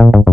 Hello,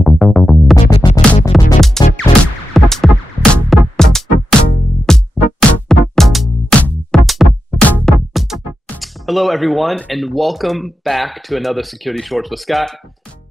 everyone, and welcome back to another Security Shorts with Scott.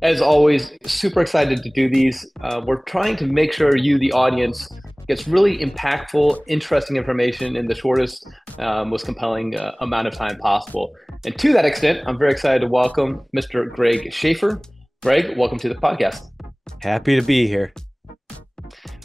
As always, super excited to do these. Uh, we're trying to make sure you, the audience, gets really impactful, interesting information in the shortest, um, most compelling uh, amount of time possible. And to that extent, I'm very excited to welcome Mr. Greg Schaffer. Greg, welcome to the podcast. Happy to be here.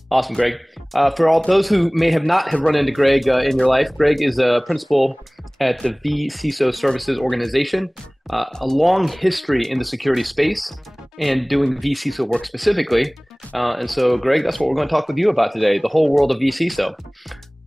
Awesome, Greg. Uh, for all those who may have not have run into Greg uh, in your life, Greg is a principal at the vCISO Services Organization, uh, a long history in the security space and doing vCISO work specifically. Uh, and so, Greg, that's what we're going to talk with you about today the whole world of vCISO.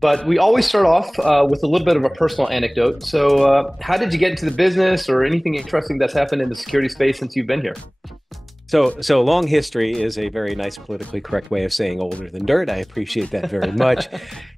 But we always start off uh, with a little bit of a personal anecdote. So, uh, how did you get into the business or anything interesting that's happened in the security space since you've been here? So, so long history is a very nice politically correct way of saying older than dirt. I appreciate that very much.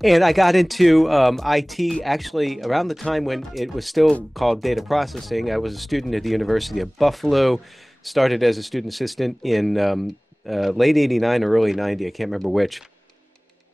and I got into um, IT actually around the time when it was still called data processing. I was a student at the University of Buffalo, started as a student assistant in um, uh, late 89 or early 90, I can't remember which,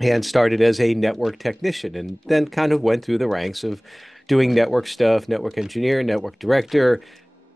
and started as a network technician and then kind of went through the ranks of doing network stuff, network engineer, network director,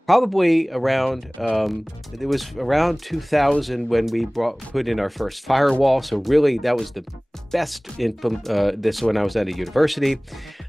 probably around um, it was around 2000 when we brought put in our first firewall. So really that was the best in uh, this when i was at a university.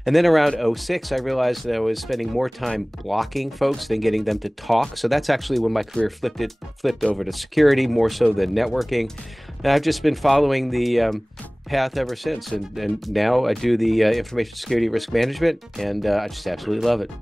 And then around 06 i realized that i was spending more time blocking folks than getting them to talk. So that's actually when my career flipped it flipped over to security more so than networking. And i've just been following the um, path ever since. And, and now i do the uh, information security risk management and uh, i just absolutely love it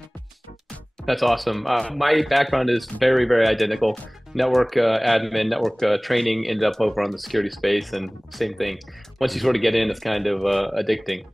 that's awesome. Uh, my background is very, very identical. Network uh, admin, network uh, training ended up over on the security space, and same thing. Once you sort of get in, it's kind of uh, addicting.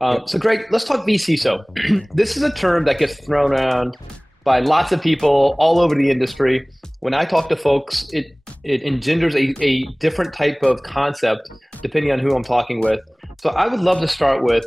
Um, so, Greg, let's talk vCISO. this is a term that gets thrown around by lots of people all over the industry. When I talk to folks, it it engenders a, a different type of concept depending on who I'm talking with. So, I would love to start with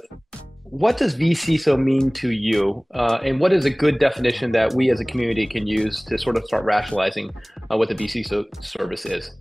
what does vCISO mean to you? Uh, and what is a good definition that we as a community can use to sort of start rationalizing uh, what the vCISO service is?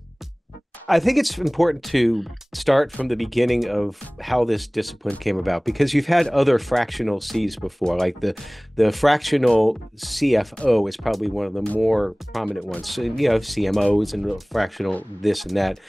I think it's important to start from the beginning of how this discipline came about because you've had other fractional Cs before, like the the fractional CFO is probably one of the more prominent ones. So, you know, CMOs and fractional this and that.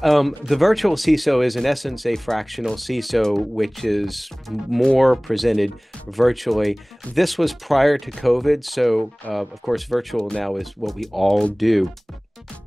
Um, the virtual CISO is in essence a fractional CISO, which is more presented virtually. This was prior to COVID, so uh, of course, virtual now is what we all do.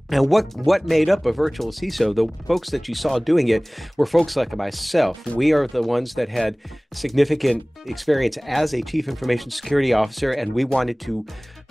And what what made up a virtual CISO? The folks that you saw doing it were folks like myself. We are the ones that had significant experience as a chief information security officer, and we wanted to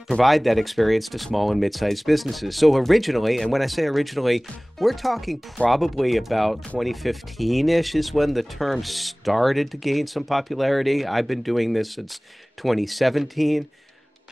provide that experience to small and mid-sized businesses. So originally, and when I say originally, we're talking probably about 2015-ish is when the term started to gain some popularity. I've been doing this since 2017.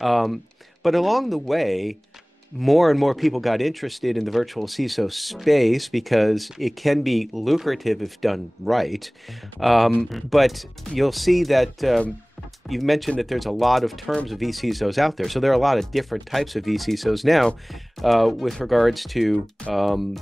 Um, but along the way, more and more people got interested in the virtual CISO space because it can be lucrative if done right. Um, but you'll see that um, you've mentioned that there's a lot of terms of vCISOs out there. So there are a lot of different types of vCISOs now uh, with regards to um,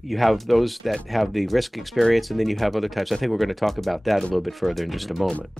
you have those that have the risk experience and then you have other types. I think we're going to talk about that a little bit further in just a moment.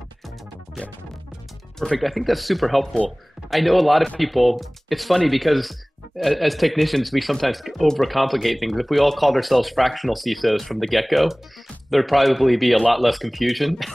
Yeah. Perfect. I think that's super helpful. I know a lot of people, it's funny because as technicians, we sometimes overcomplicate things. If we all called ourselves fractional CISOs from the get go, there'd probably be a lot less confusion.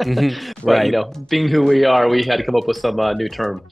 mm-hmm. But, right. you know, being who we are, we had to come up with some uh, new term.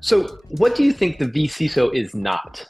So, what do you think the vCISO is not?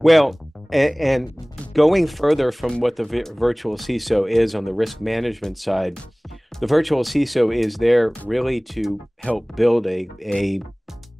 Well, and, and going further from what the vi- virtual CISO is on the risk management side, the virtual CISO is there really to help build a, a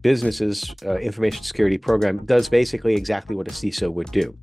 business's uh, information security program does basically exactly what a CISO would do.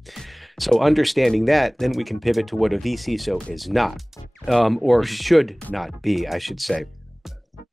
So understanding that, then we can pivot to what a vCISO is not, um, or mm-hmm. should not be, I should say.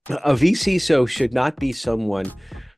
A vCISO should not be someone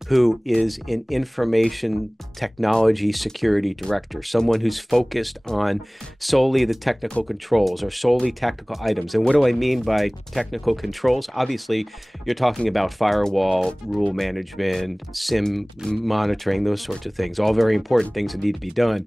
who is an information technology security director, someone who's focused on solely the technical controls or solely technical items. And what do I mean by technical controls? Obviously, you're talking about firewall, rule management, SIEM monitoring, those sorts of things, all very important things that need to be done.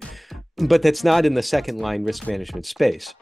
But that's not in the second line risk management space.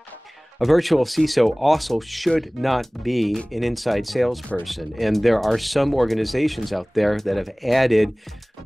A virtual CISO also should not be an inside salesperson. And there are some organizations out there that have added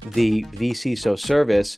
the vCISO service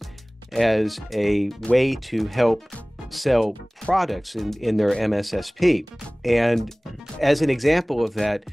as a way to help sell products in, in their MSSP. And as an example of that,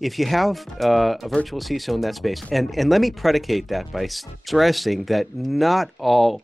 if you have uh, a virtual CISO in that space, and, and let me predicate that by stressing that not all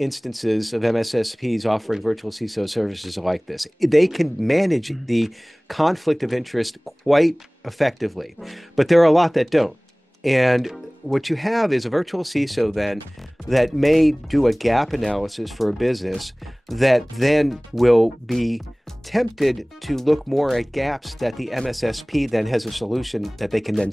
instances of MSSPs offering virtual CISO services like this. They can manage mm-hmm. the conflict of interest quite effectively, but there are a lot that don't. And what you have is a virtual CISO then that may do a gap analysis for a business that then will be tempted to look more at gaps that the MSSP then has a solution that they can then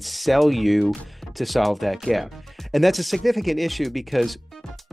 sell you to solve that gap. And that's a significant issue because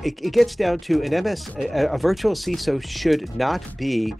it, it gets down to an MS, a, a virtual CISO should not be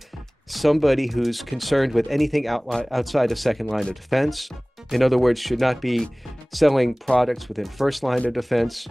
somebody who's concerned with anything out, outside of second line of defense. In other words, should not be selling products within first line of defense.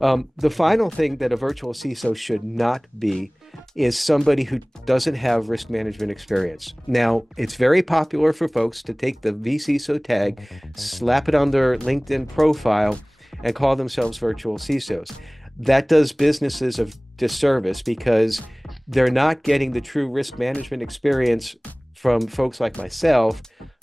Um, the final thing that a virtual CISO should not be is somebody who doesn't have risk management experience. Now, it's very popular for folks to take the vCISO tag, slap it on their LinkedIn profile, and call themselves virtual CISOs that does businesses a disservice because they're not getting the true risk management experience from folks like myself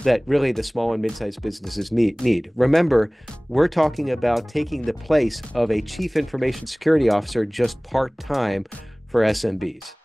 that really the small and mid-sized businesses need. Remember, we're talking about taking the place of a chief information security officer just part-time for SMBs.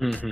Mm-hmm.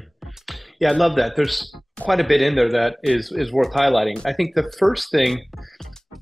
Yeah, I love that. There's quite a bit in there that is is worth highlighting. I think the first thing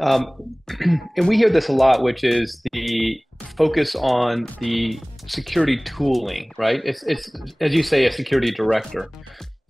um, and we hear this a lot, which is the focus on the security tooling, right? It's, it's as you say, a security director.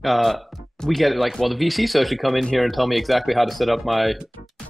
Uh, we get it like, well, the vCISO should come in here and tell me exactly how to set up my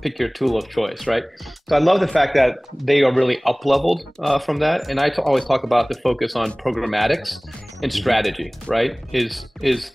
pick your tool of choice, right? So I love the fact that they are really up leveled uh, from that. And I always talk about the focus on programmatics and strategy, right? Is is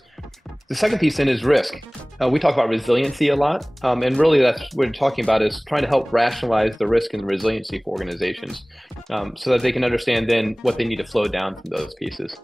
the second piece in is risk. Uh, we talk about resiliency a lot, um, and really that's what we're talking about is trying to help rationalize the risk and the resiliency for organizations, um, so that they can understand then what they need to flow down from those pieces.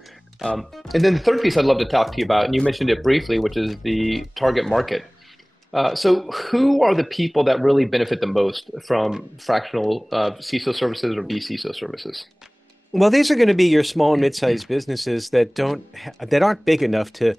Um, and then the third piece I'd love to talk to you about, and you mentioned it briefly, which is the target market. Uh, so, who are the people that really benefit the most from fractional uh, CISO services or vCISO services? Well, these are going to be your small and mid-sized businesses that don't that aren't big enough to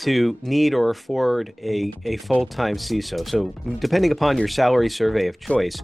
to need or afford a, a full-time CISO. So depending upon your salary survey of choice,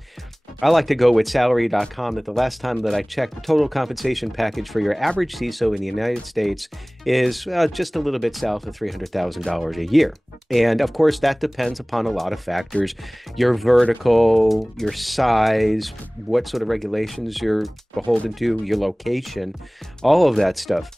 I like to go with salary.com that the last time that I checked, the total compensation package for your average CISO in the United States is uh, just a little bit south of $300,000 a year. And of course, that depends upon a lot of factors your vertical, your size, what sort of regulations you're beholden to, your location, all of that stuff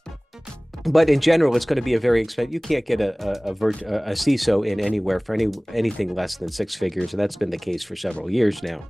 but in general, it's going to be a very expensive. You can't get a a, a, a CISO in anywhere for any anything less than six figures, and that's been the case for several years now.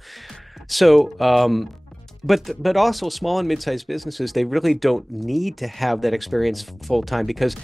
So, um, but but also small and mid-sized businesses, they really don't need to have that experience full time because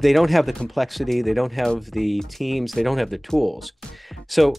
they don't have the complexity, they don't have the teams, they don't have the tools. So,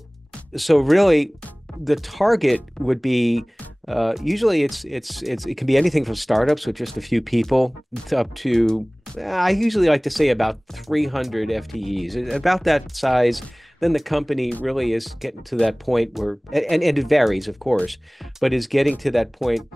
so really, the target would be uh, usually it's it's it's it can be anything from startups with just a few people up to I usually like to say about 300 FTEs, about that size. Then the company really is getting to that point where, and, and it varies, of course, but is getting to that point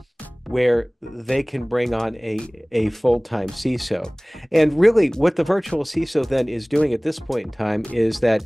where they can bring on a, a full-time CISO. And really what the virtual CISO then is doing at this point in time is that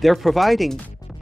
they're providing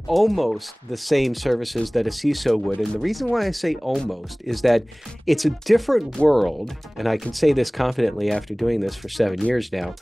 almost the same services that a CISO would. And the reason why I say almost is that it's a different world, and I can say this confidently after doing this for seven years now.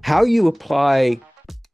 How you apply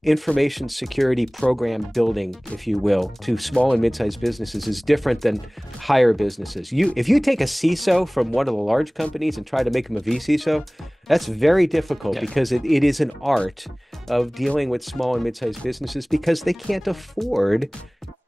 information security program building, if you will, to small and mid-sized businesses is different than higher businesses. You, if you take a CISO from one of the large companies and try to make them a vCISO, that's very difficult yeah. because it, it is an art of dealing with small and mid-sized businesses because they can't afford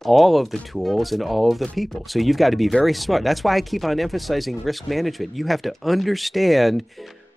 all of the tools and all of the people. So you've got to be very smart. That's why I keep on emphasizing risk management. You have to understand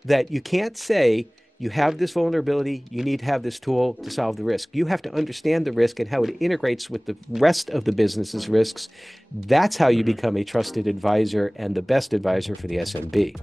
that you can't say you have this vulnerability, you need to have this tool to solve the risk. You have to understand the risk and how it integrates with the rest of the business's risks. That's how you mm-hmm. become a trusted advisor and the best advisor for the SMB.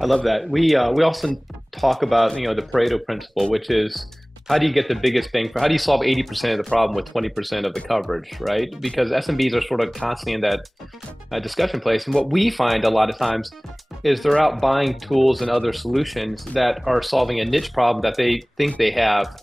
I love that. We uh, we often talk about you know the Pareto principle, which is how do you get the biggest bang for how do you solve 80% of the problem with 20% of the coverage right because smbs are sort of constantly in that uh, discussion place and what we find a lot of times is they're out buying tools and other solutions that are solving a niche problem that they think they have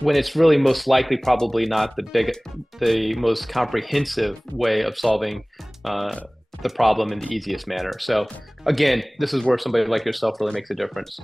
when it's really most likely probably not the big the most comprehensive way of solving uh, the problem in the easiest manner so again this is where somebody like yourself really makes a difference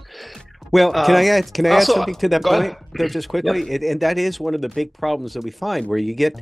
well, can um, I add? Can I also, add something to that point just quickly? Yep. It, and that is one of the big problems that we find, where you get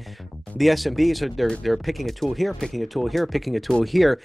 the SMBs are they're they're picking a tool here, picking a tool here, picking a tool here,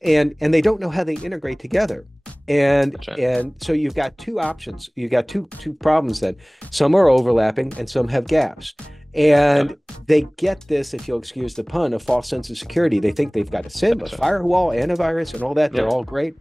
and and they don't know how they integrate together. And right. and so you've got two options. You've got two two problems then. Some are overlapping, and some have gaps. And yep. they get this, if you'll excuse the pun, a false sense of security. They think they've got a SIEM, a firewall, antivirus, and all that. Yep. They're all great.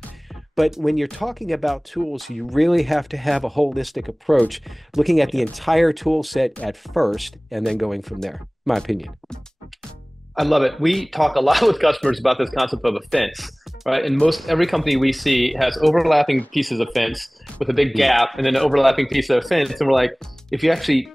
But when you're talking about tools, you really have to have a holistic approach, looking at the entire tool set at first and then going from there. My opinion. I love it. We talk a lot with customers about this concept of a fence, right? And most every company we see has overlapping pieces of fence with a big hmm. gap and then an overlapping piece of fence. And we're like, if you actually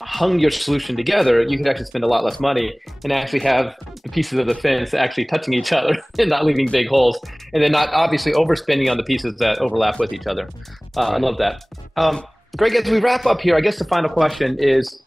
hung your solution together, you could actually spend a lot less money and actually have the pieces of the fence actually touching each other and not leaving big holes, and then not obviously overspending on the pieces that overlap with each other. Uh, I love that. Um, Greg, as we wrap up here, I guess the final question is,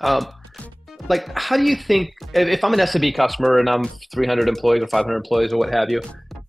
um, like, how do you think if I'm an SMB customer and I'm 300 employees or 500 employees or what have you,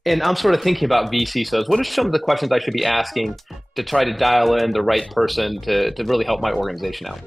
and I'm sort of thinking about vCISOs, what are some of the questions I should be asking to try to dial in the right person to, to really help my organization out?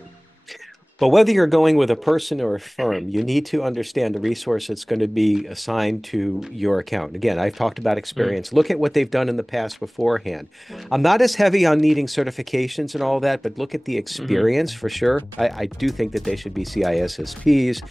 But whether you're going with a person or a firm, you need to understand the resource that's going to be assigned to your account. Again, I've talked about mm. experience. Mm. Look at what they've done in the past beforehand. I'm not as heavy on needing certifications and all that, but look at the mm-hmm. experience mm-hmm. for sure. I, I, do think that they should be CISSPs.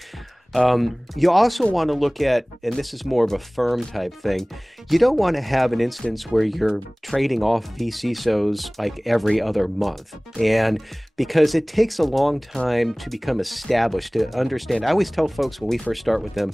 Um, you also want to look at, and this is more of a firm type thing, you don't want to have an instance where you're trading off vCISOs like every other month. And because it takes a long time to become established, to understand. I always tell folks when we first start with them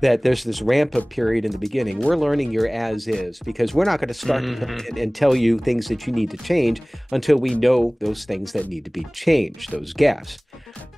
that there's this ramp up period in the beginning. We're learning your as is because we're not going to start mm-hmm. and, and tell you things that you need to change until we know those things that need to be changed, those gaps.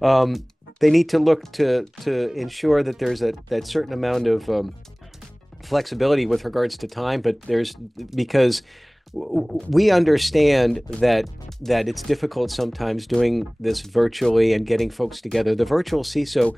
Um, they need to look to to ensure that there's a that certain amount of um, flexibility with regards to time, but there's because we understand that that it's difficult sometimes doing this virtually and getting folks together. The virtual CISO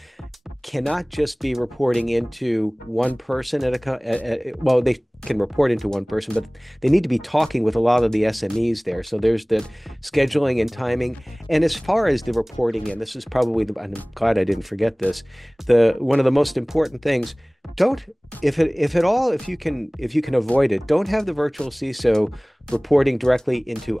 cannot just be reporting into one person at a at, at, well, they can report into one person, but they need to be talking with a lot of the SMEs there. So there's the scheduling and timing. And as far as the reporting in, this is probably the, I'm glad I didn't forget this. The one of the most important things, don't if it if at all if you can if you can avoid it, don't have the virtual CISO reporting directly into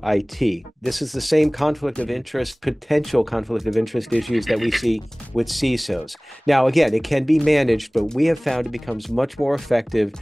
IT. This is the same conflict of interest, potential conflict of interest issues that we see with CISOs. Now, again, it can be managed, but we have found it becomes much more effective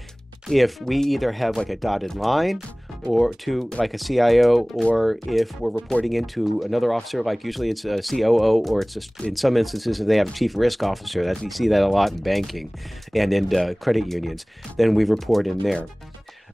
if we either have like a dotted line or to like a CIO, or if we're reporting into another officer, like usually it's a COO, or it's a, in some instances if they have a chief risk officer. That you see that a lot in banking and in uh, credit unions. Then we report in there.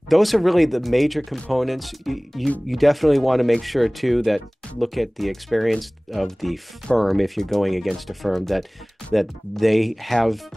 Those are really the major components. You, you, you definitely want to make sure too that look at the experience of the firm if you're going against a firm that that they have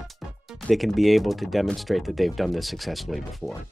they can be able to demonstrate that they've done this successfully before.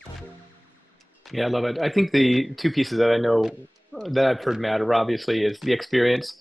Yeah, I love it. I think the two pieces that I know that I've heard matter obviously is the experience.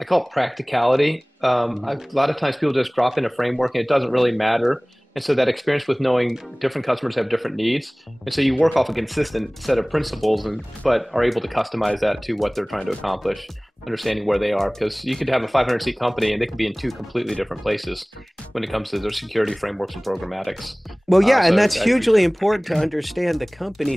I call it practicality. Um, mm-hmm. a lot of times people just drop in a framework and it doesn't really matter. And so that experience with knowing different customers have different needs. And so you work off a consistent set of principles, and, but are able to customize that to what they're trying to accomplish. Understanding where they are because you could have a 500 seat company and they could be in two completely different places when it comes to their security frameworks and programmatics. Well, yeah, uh, so and that's I, hugely important to understand the company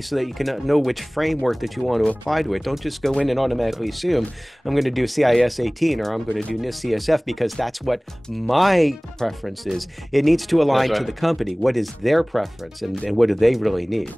so that you can know which framework that you want to apply to it. Don't just go in and automatically assume I'm going to do CIS 18 or I'm going to do NIST CSF because that's what my preference is. It needs to align right. to the company. What is their preference and, and what do they really need?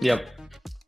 Yep.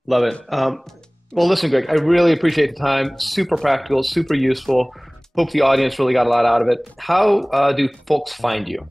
Love it. Um, well, listen, Greg, I really appreciate the time. Super practical, super useful. Hope the audience really got a lot out of it. How uh, do folks find you?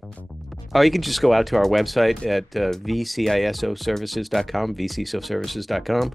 Oh, you can just go out to our website at uh, vcisoservices.com, vcisoservices.com.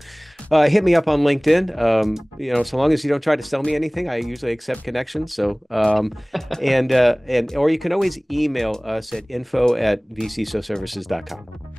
Uh, hit me up on LinkedIn. Um, you know, so long as you don't try to sell me anything, I usually accept connections. So, um, and uh, and or you can always email us at info at vcisoservices.com.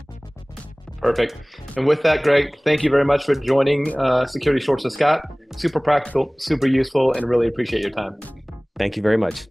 Perfect. And with that, Greg, thank you very much for joining uh, Security Shorts with Scott. Super practical, super useful, and really appreciate your time. Thank you very much.